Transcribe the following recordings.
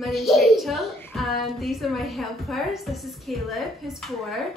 My name's Rachel, and these are my helpers. This is Caleb, who's four,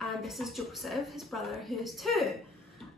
and this is Joseph, his brother, who's two.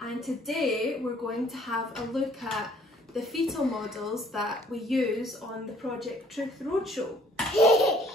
And today we're going to have a look at the fetal models that we use on the Project Truth Roadshow.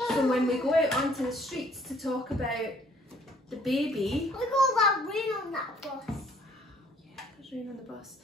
So when we go out onto the streets to talk about the baby, Look at all that rain on that bus. yeah, there's rain on the bus.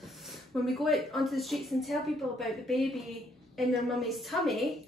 When we go out onto the streets and tell people about the baby in their mummy's tummy,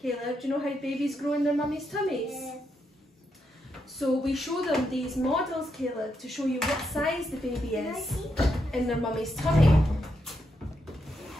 Caleb, do you know how babies grow in their mummy's tummies? So we show them these models, Caleb, to show you what size the baby is in their mummy's tummy.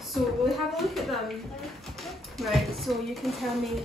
So we'll have a look at them. Right, so you can tell me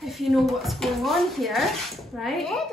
if you know what's going on here, right?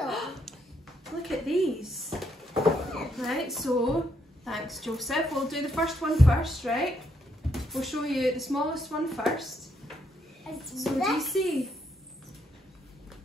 Look at these. Right, so thanks Joseph. We'll do the first one first, right? We'll show you the smallest one first. So do you see?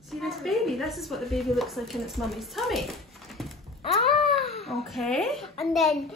See this baby? This is what the baby looks like in its mummy's tummy. Ah. Okay. And then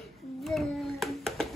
the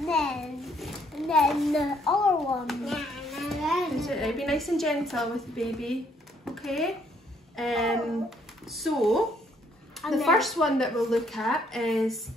then and then the other one. Is it right? Be nice and gentle with the baby. Okay. Um. So And the first one that we'll look at is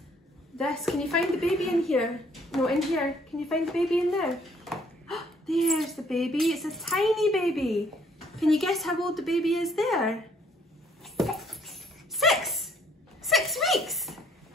this. Can you find the baby in here? No, in here. Can you find the baby in there? There's the baby. It's a tiny baby. Can you guess how old the baby is there? Six. Six weeks.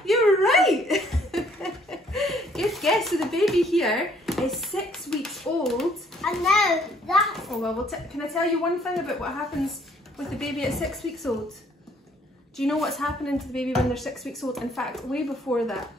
You're right. Good guess. So the baby here is six weeks old. I know that Oh well, we'll can I tell you one thing about what happens with the baby at six weeks old? Do you know what's happening to the baby when they're six weeks old? In fact, way before that,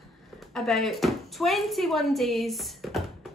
about 21 days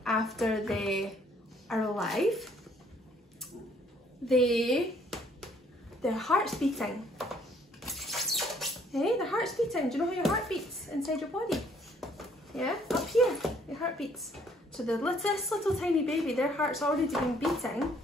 after they are alive, they their heart's beating. Hey, the heart's beating. Do you know how your heart beats inside your body? Yeah, up here, your heart beats. So the littlest little tiny baby, their heart's already been beating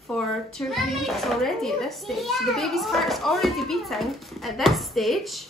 for two or three weeks already at this stage. So the baby's heart's already beating at this stage,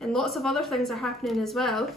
and lots of other things are happening as well.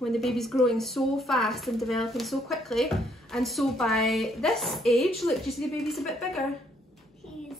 When the baby's growing so fast and developing so quickly, and so by this age, look, do you see the baby's a bit bigger? he's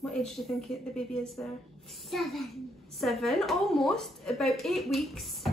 What age do you think the baby is there? seven. Seven, almost, about eight weeks.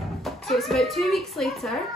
So it's about two weeks later.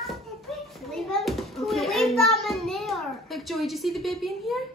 Leave him. we Okay, um, leave them in there. Look, Joey, do you see the baby in here?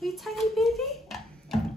Wee tiny baby?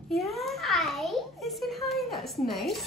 Yeah? Hi. He said hi, that's nice.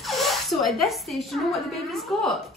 So at this stage, do you know what the baby's got?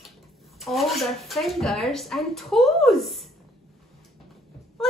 All their fingers and toes.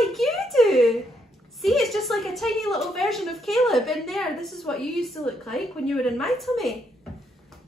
Like you do. See, it's just like a tiny little version of Caleb in there. This is what you used to look like when you were in my tummy.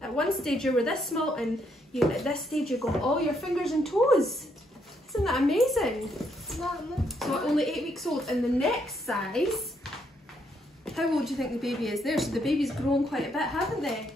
At one stage you were this small and you, at this stage you've got all your fingers and toes. Isn't that amazing? Mom. So only eight weeks old. And the next size, how old do you think the baby is there? So the baby's grown quite a bit, haven't they?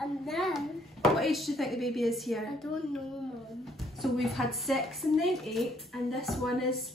And then What age do you think the baby is here? I don't know, Mom. So we've had six and then eight, and this one is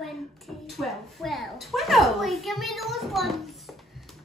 Twenty. 12. Twelve. 12! Wait, give me those ones.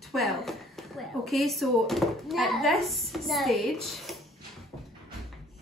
12. Twelve. Okay, so No. at this No. stage,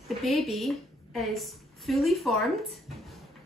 the baby is fully formed.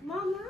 Mama.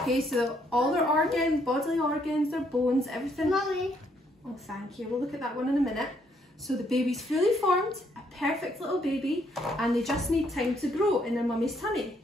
Okay, so all their organs, bodily organs, their bones, everything. Mommy. Oh, thank you. We'll look at that one in a minute. So the baby's fully formed, a perfect little baby, and they just need time to grow in their mummy's tummy.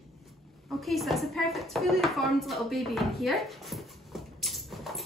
Okay, so that's a perfect, fully formed little baby in here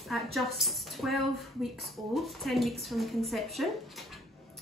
at just 12 weeks old, 10 weeks from conception.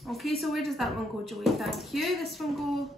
Okay, so where does that one go, Joey? Thank you. This one go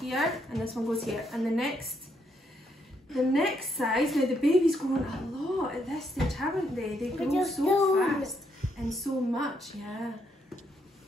here, and this one goes here. And the next, the next size, now the baby's grown a lot at this stage, haven't they? They grow so fast and so much, yeah.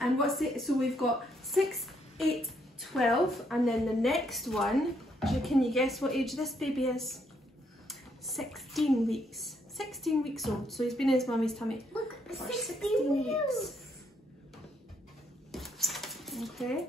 And what's it? So we've got six, eight, 12, and then the next one, can you guess what age this baby is? 16 weeks. 16 weeks old, so he's been in his mummy's tummy. Look, For 16 16 wheels. Okay.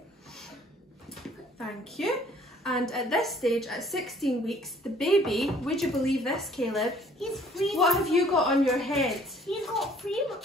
Thank you. And at this stage, at 16 weeks, the baby, would you believe this, Caleb? He's free. What have you got on your head? He's got free. Uh,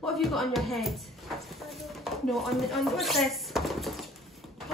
What have you got on your head? No, on, the, on what's this?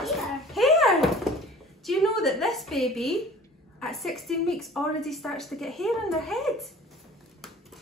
here. Hair! Do you know that this baby at 16 weeks already starts to get hair on their head?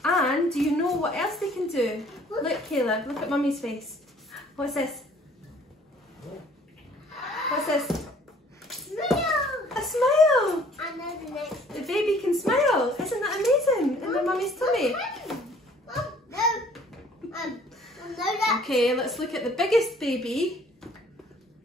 And do you know what else they can do? Look, Caleb, look at mummy's face. What's this? What's this? Smile. A smile! And then the next. The baby can smile. Isn't that amazing? In their mummy's tummy. Mom, no. Um, Mom, no, that. Okay, let's look at the biggest baby.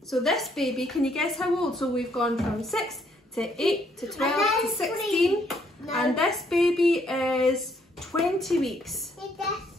So this baby, can you guess how old? So we've gone from 6 to 8 to 12 to 16. No. And this baby is 20 weeks.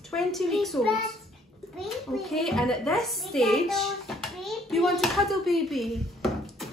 20 weeks old. Okay, and at this stage, you want to cuddle baby.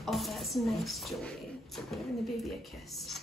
Oh, that's nice, Joey. Giving the baby a kiss.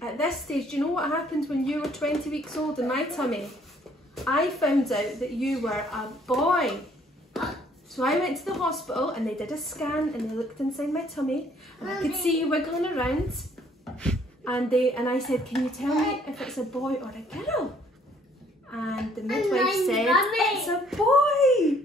At this stage, do you know what happened when you were 20 weeks old in my tummy? I found out that you were a boy. So I went to the hospital and they did a scan and they looked inside my tummy and I could see you wiggling around. And they and I said, Can you tell me if it's a boy or a girl? And the midwife I'm said, Mummy. It's a boy!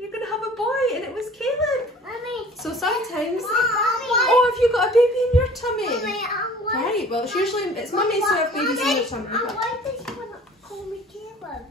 You're gonna have a boy, and it was Caleb. Mommy. So sometimes Mommy. Oh, have you got a baby in your tummy? Mommy, Right, well it's usually it's mummies who have babies in their tummy. Um, But, why does she want to call me Caleb?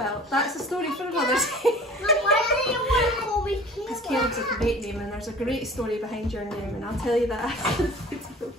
well, that's a story for another day. Mom, why do you want to call me Because Caleb? Caleb's a great name and there's a great story behind your name and I'll tell you that after the video.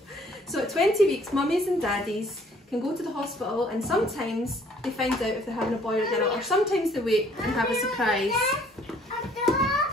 So at 20 weeks, mummies and daddies can go to the hospital and sometimes they find out if they're having a boy or a girl or sometimes they wait and have a surprise.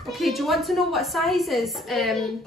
Okay, do you want to know what sizes? Um,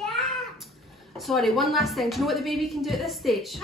sorry, one last thing. Do you know what the baby can do at this stage? Is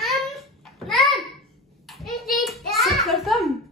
it Suck their thumb.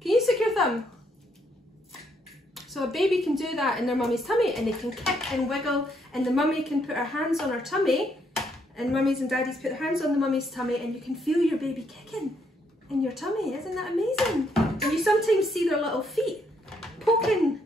Can you suck your thumb? So a baby can do that in their mummy's tummy and they can kick and wiggle and the mummy can put her hands on her tummy and mummies and daddies put their hands on the mummy's tummy and you can feel your baby kicking in your tummy. Isn't that amazing? And you sometimes see their little feet poking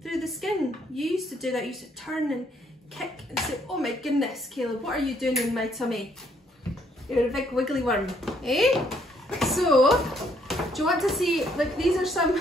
through the skin. You used to do that. You used to turn and kick and say, oh my goodness, Caleb, what are you doing in my tummy? You're a big wiggly worm, eh? So, do you want to see, like these are some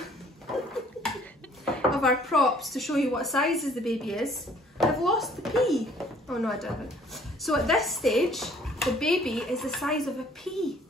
of our props to show you what sizes the baby is. I've lost the pea. Oh no, I don't So at this stage, the baby is the size of a pea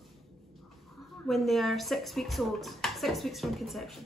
when they are six weeks old, six weeks from conception.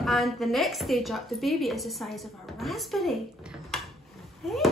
And the next stage up, the baby is the size of a raspberry. Hey?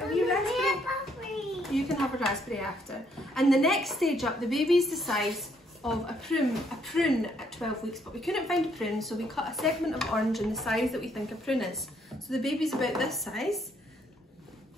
Are you raspberry? You can have a raspberry after. And the next stage up, the baby's the size of a prune, a prune at 12 weeks, but we couldn't find a prune, so we cut a segment of orange in the size that we think a prune is. So the baby's about this size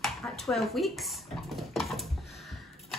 at 12 weeks.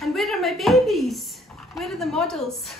And where are my babies? Where are the models?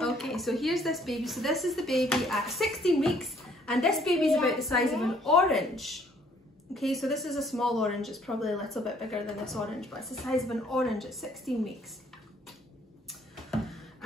Okay, so here's this baby. So this is the baby at 16 weeks, and this baby's about the size of an orange. Okay, so this is a small orange. It's probably a little bit bigger than this orange, but it's the size of an orange at 16 weeks.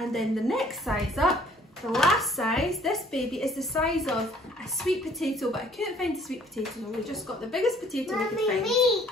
And then the next size up, the last size, this baby is the size of a sweet potato, but I couldn't find a sweet potato, so we just got the biggest potato we could find. me.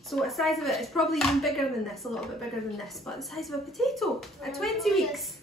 So what size of it is probably even bigger than this, a little bit bigger than this, but the size of a potato at 20 weeks.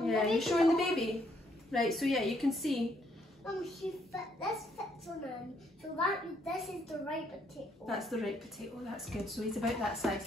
Yeah, you're showing the baby. Right, so yeah, you can see Um, she fit, this fits on him. So that this is the right potato. that's the right potato, that's good. So he's about that size.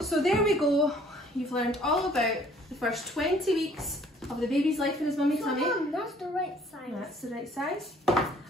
So there we go. You've learned all about the first 20 weeks of the baby's life in his mummy's So tummy. mom, that's the right size. That's the right size.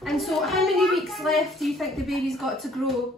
And so how many weeks left do you think the baby's got to grow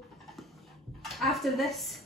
after this?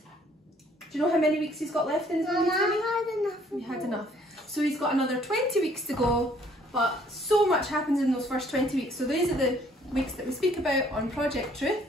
Do you know how many weeks he's got left in his Mom, mummy's tummy? Had enough. We had enough. So he's got another 20 weeks to go, but so much happens in those first 20 weeks. So these are the weeks that we speak about on Project Truth.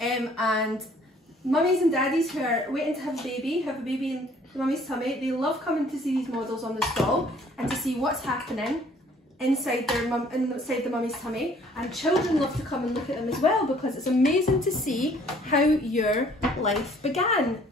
Um, and mummies and daddies who are waiting to have a baby, have a baby in the mummy's tummy, they love coming to see these models on the stall and to see what's happening inside their mum inside the mummy's tummy. And children love to come and look at them as well because it's amazing to see how your life began.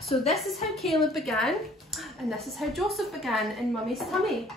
So this is how Caleb began, and this is how Joseph began in mummy's tummy.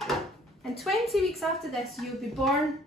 And 20 weeks after this, you'll be born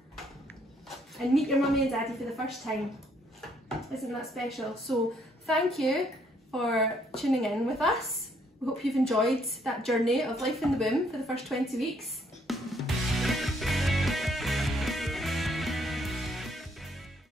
and meet your mummy and daddy for the first time. Isn't that special? So thank you for tuning in with us. We hope you've enjoyed that journey of life in the womb for the first 20 weeks.